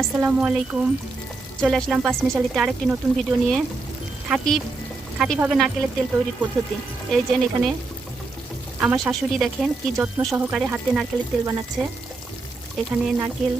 আসসালামু আলাইকুম। চলে আসলাম পাঁচমিশালিতে আরেকটি নতুন ভিডিও নিয়ে। খাঁটি, খাঁটিভাবে নারকেলের তেল তৈরির পদ্ধতি। এই যে এখানে আমার শাশুড়ি দেখেন কি যত্ন সহকারে হাতে নারকেলের তেল বানাচ্ছে। এখানে নারকেল,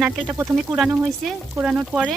নারকেলটা প্রথমে কুড়ানো হয়েছে। কুড়ানোর পরে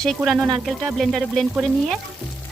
সেই কুড়ানো নারকেলটা ব্লেন্ডারে ব্লেন্ড করে নিয়ে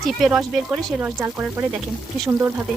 চিপে রস বের করে সেই রস জাল করার পরে দেখেন কি সুন্দরভাবে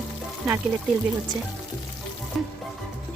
নারকেলের তেল বের হচ্ছে।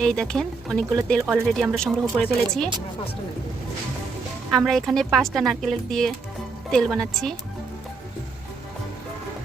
এই দেখেন, অনেকগুলো তেল অলরেডি আমরা সংগ্রহ করে ফেলেছি। আমরা এখানে পাঁচটা নারকেলের দিয়ে তেল বানাচ্ছি।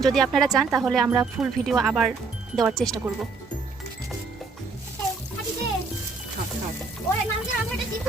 যদি আপনারা চান, তাহলে আমরা ফুল ভিডিও আবার দেওয়ার চেষ্টা করব।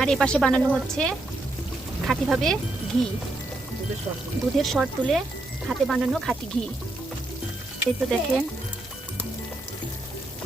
আর এই পাশে বানানো হচ্ছে খাঁটিভাবে ঘি। দুধের শর তুলে হাতে বানানো খাঁটি ঘি। এই তো দেখেন,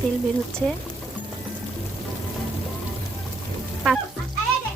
তেল বের হচ্ছে।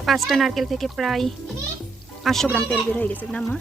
পাঁচটা নারকেল থেকে প্রায় পাঁচশো গ্রাম তেল বের হয়ে গেছে। না মা?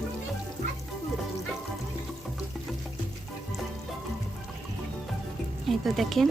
এই তো দেখেন,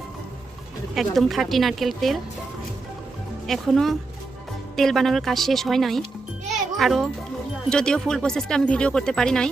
একদম খাঁটি নারকেল তেল। এখনও তেল বানানোর কাজ শেষ হয় নাই। আরও যদিও ফুল প্রসেসটা আমি ভিডিও করতে পারি নাই।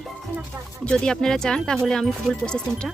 যদি আপনারা চান, তাহলে আমি ফুল প্রসেসিংটা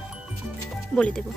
বলে দেব।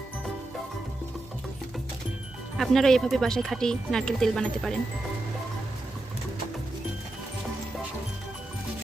আপনারা এভাবে বাসায় খাটি নারকেল তেল বানাতে পারেন।